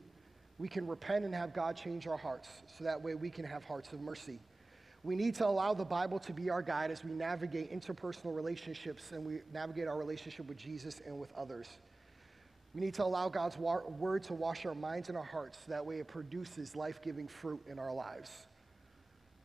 we can repent and have God change our hearts so that way we can have hearts of mercy. We need to allow the Bible to be our guide as we navigate interpersonal relationships and we navigate our relationship with Jesus and with others. We need to allow God's word to wash our minds and our hearts so that way it produces life giving fruit in our lives.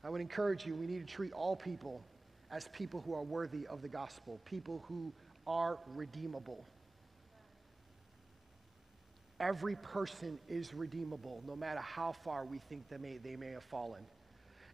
I would encourage you, we need to treat all people as people who are worthy of the gospel, people who are redeemable. Every person is redeemable, no matter how far we think they may, they may have fallen.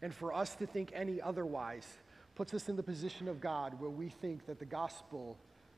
And for us to think any otherwise puts us in the position of God where we think that the gospel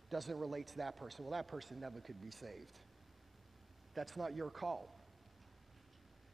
doesn't relate to that person. Well, that person never could be saved. That's not your call.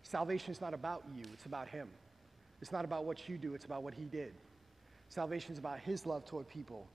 Salvation is not about you, it's about Him. It's not about what you do, it's about what He did. Salvation is about His love toward people,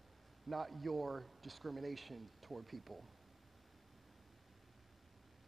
not your discrimination toward people.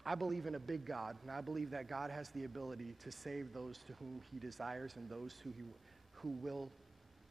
I believe in a big God, and I believe that God has the ability to save those to whom He desires and those who, he, who will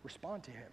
respond to Him.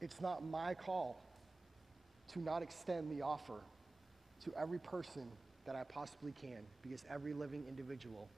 It's not my call to not extend the offer to every person that I possibly can because every living individual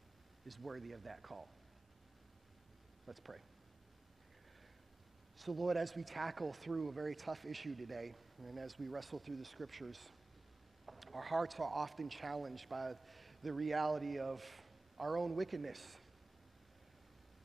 is worthy of that call. Let's pray. So, Lord, as we tackle through a very tough issue today, and as we wrestle through the scriptures, our hearts are often challenged by the reality of our own wickedness.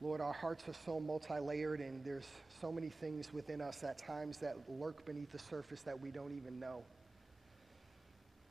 Lord, our hearts are so multi layered, and there's so many things within us at times that lurk beneath the surface that we don't even know.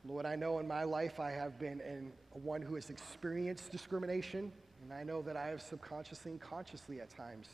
Lord, I know in my life I have been in, one who has experienced discrimination, and I know that I have subconsciously and consciously at times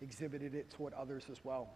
exhibited it toward others as well.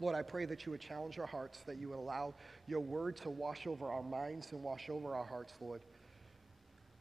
Lord, I pray that you would challenge our hearts, that you would allow your word to wash over our minds and wash over our hearts, Lord.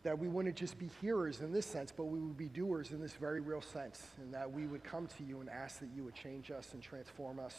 That we wouldn't just be hearers in this sense, but we would be doers in this very real sense, and that we would come to you and ask that you would change us and transform us.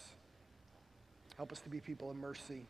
Help us to be people of mercy,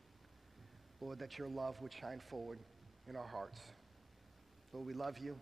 Lord, that your love would shine forward in our hearts. Lord, we love you.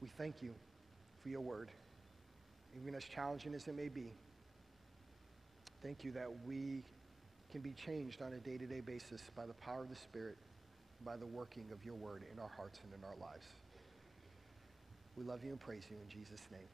We thank you for your word, even as challenging as it may be. Thank you that we can be changed on a day to day basis by the power of the Spirit, by the working of your word in our hearts and in our lives. We love you and praise you in Jesus' name.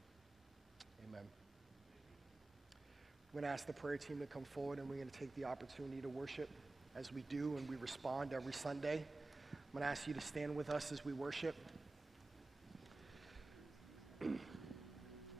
Amen. We're going to ask the prayer team to come forward and we're going to take the opportunity to worship as we do and we respond every Sunday. I'm going to ask you to stand with us as we worship.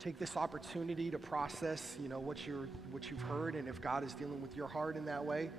Take this opportunity to process, you know, what you're what you've heard and if God is dealing with your heart in that way.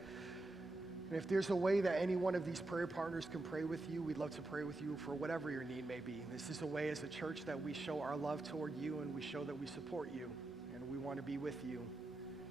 And if there's a way that any one of these prayer partners can pray with you, we'd love to pray with you for whatever your need may be. This is a way as a church that we show our love toward you and we show that we support you and we want to be with you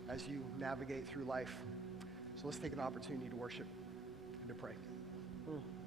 as you navigate through life. So let's take an opportunity to worship and to pray. Mm.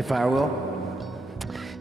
Hey, Firewheel.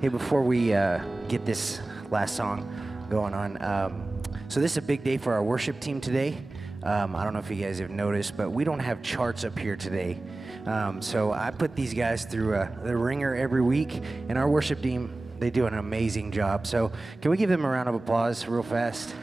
Hey, before we uh, get this last song going on, um, so this is a big day for our worship team today. Um, I don't know if you guys have noticed, but we don't have charts up here today. Um, so I put these guys through uh, the ringer every week, and our worship team, they do an amazing job. So can we give them a round of applause real fast?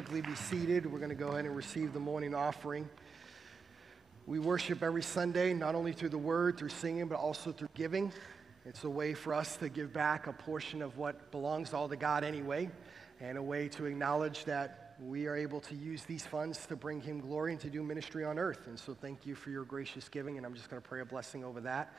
Quickly be seated. We're going to go ahead and receive the morning offering. We worship every Sunday, not only through the word, through singing, but also through giving. It's a way for us to give back a portion of what belongs all to God anyway, and a way to acknowledge that we are able to use these funds to bring Him glory and to do ministry on earth. And so, thank you for your gracious giving, and I'm just going to pray a blessing over that.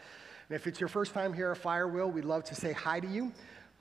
And if it's your first time here at Firewheel, we'd love to say hi to you.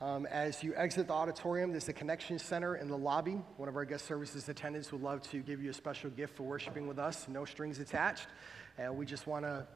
Um, as you exit the auditorium, there's a connection center in the lobby. One of our guest services attendants would love to give you a special gift for worshiping with us, no strings attached. And we just want to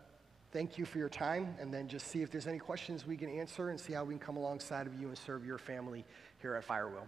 thank you for your time and then just see if there's any questions we can answer and see how we can come alongside of you and serve your family here at Firewheel.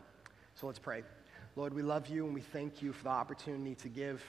So let's pray. Lord, we love you and we thank you for the opportunity to give.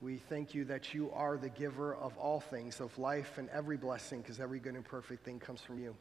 We thank you that you are the giver of all things, of life and every blessing, because every good and perfect thing comes from you.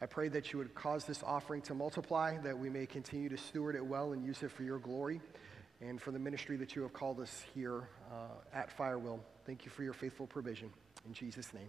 I pray that you would cause this offering to multiply, that we may continue to steward it well and use it for your glory and for the ministry that you have called us here uh, at Firewheel. Thank you for your faithful provision. In Jesus' name,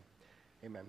amen.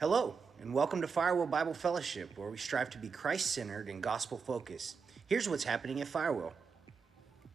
Hello, and welcome to Firewheel Bible Fellowship, where we strive to be Christ centered and gospel focused. Here's what's happening at Firewheel.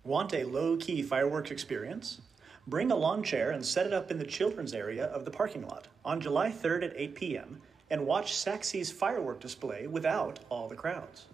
Want a low key fireworks experience? Bring a lawn chair and set it up in the children's area of the parking lot on July 3rd at 8 p.m. and watch Sachse's firework display without all the crowds.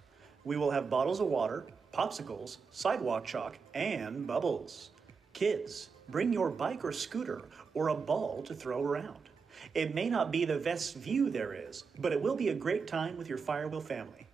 We will have bottles of water, popsicles, sidewalk chalk, and bubbles. Kids, bring your bike or scooter or a ball to throw around. It may not be the best view there is, but it will be a great time with your Firewheel family.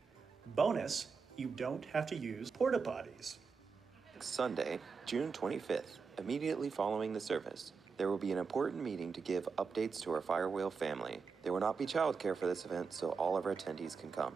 Bonus, you don't have to use porta potties. Sunday, June 25th, immediately following the service, there will be an important meeting to give updates to our Firewheel family. There will not be childcare for this event, so all of our attendees can come.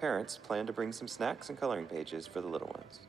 Parents plan to bring some snacks and coloring pages for the little ones.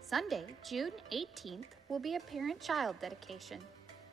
Sunday, June 18th, will be a parent child dedication.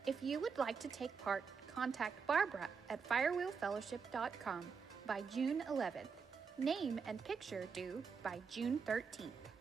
If you would like to take part, contact Barbara at firewheelfellowship.com by June 11th. Name and picture due by June 13th.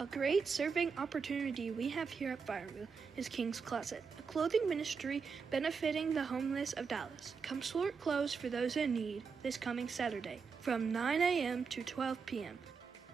A great serving opportunity we have here at Firewheel is King's Closet, a clothing ministry benefiting the homeless of Dallas. Come sort clothes for those in need this coming Saturday from 9 a.m. to 12 p.m.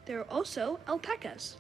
There are also alpacas.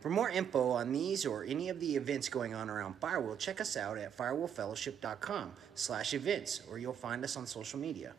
For more info on these or any of the events going on around Firewheel, check us out at firewheelfellowship.com slash events, or you'll find us on social media.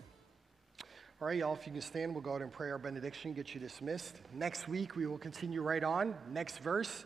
All right, y'all, if you can stand, we'll go out and pray our benediction, get you dismissed. Next week, we will continue right on. Next verse,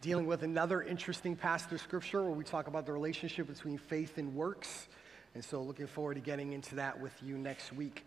dealing with another interesting passage of scripture where we talk about the relationship between faith and works. And so, looking forward to getting into that with you next week.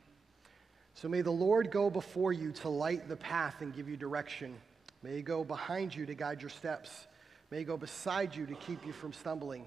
So, may the Lord go before you to light the path and give you direction. May He go behind you to guide your steps. May He go beside you to keep you from stumbling.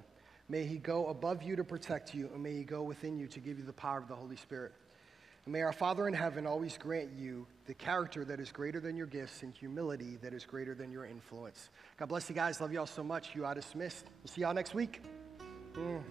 May He go above you to protect you, and may He go within you to give you the power of the Holy Spirit. May our Father in heaven always grant you the character that is greater than your gifts and humility that is greater than your influence. God bless you guys. Love you all so much. You are dismissed. We'll see y'all next week. Mm.